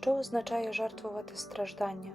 Що означає жертвувати страждання?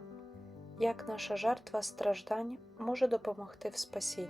Як наша жертва страждань може допомогти в спасінні?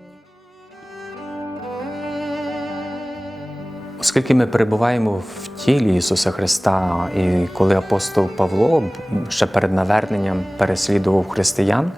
Оскільки ми перебуваємо в тілі Ісуса Христа, і коли апостол Павло ще перед наверненням переслідував християн,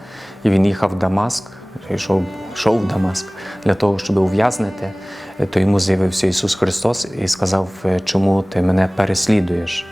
і він їхав в Дамаск, йшов, йшов в Дамаск для того, щоб ув'язнити, то йому з'явився Ісус Христос і сказав, чому ти мене переслідуєш.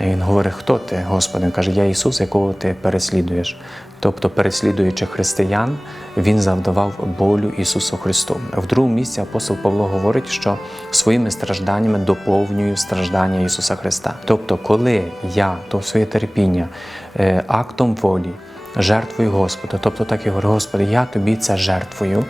І Він говорить, хто ти, Господи? Він каже, я Ісус, якого ти переслідуєш. Тобто, переслідуючи християн, Він завдавав болю Ісусу Христу. В другому місці апостол Павло говорить, що своїми стражданнями доповнюю страждання Ісуса Христа. Тобто, коли я то своє терпіння е, актом волі, жертвою Господа, тобто так і говорю, Господи, я тобі це жертвую,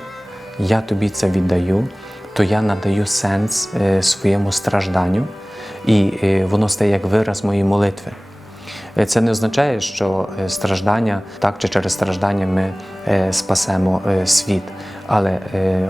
я тобі це віддаю, то я надаю сенс е, своєму стражданню і е, воно стає як вираз моєї молитви. Е, Це не означає, що е, страждання, так чи через страждання ми спасемо світ. Але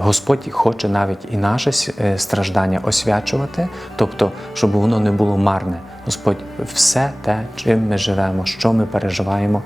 Господь хоче навіть і наше страждання освячувати, тобто, щоб воно не було марне. Господь все те, чим ми живемо, що ми переживаємо,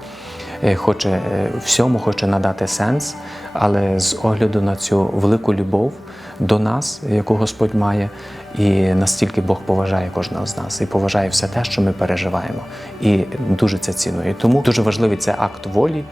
хоче всьому хоче надати сенс, але з огляду на цю велику любов до нас, яку Господь має, і настільки Бог поважає кожного з нас і поважає все те, що ми переживаємо, і дуже це цінує. Тому дуже важливий це акт волі,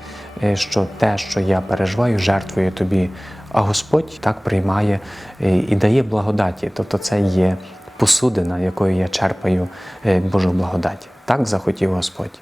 е, що те, що я переживаю, жертвую тобі. А Господь так приймає е, і дає благодаті. Тобто, це є посудина, якою я черпаю е, Божу благодать. Так захотів Господь.